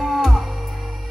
ก็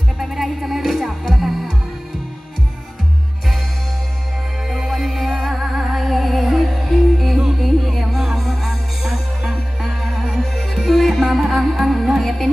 เป็นไปไม่ได้ที่จะไม่รู้จักก็แล้วกันค่ะตัวนายเอว่ามาบังอังหน่อเป็น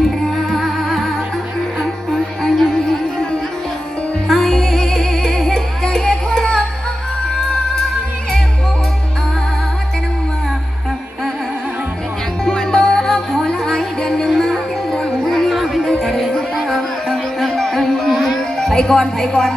ก่อนไปก่อน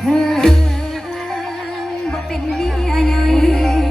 เธอบ่เป็นเมียใหญ่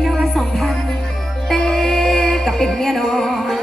เจ้าละสองพันแต่ก็เป็นเมียน้อย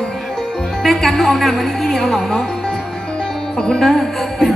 แม่กันต้องเอาน้ามานี่อีนี่เอาเหล่าเนาะขอบคุณเด้อเป็นเมียอ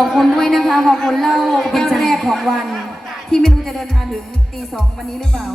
อบคุณด้วยนะคะขอบคุณเหล่าแก้วแรกของวัน ที่ไม่รู้จะเดินทางถึงตีสองวันนี้หรือเปล่า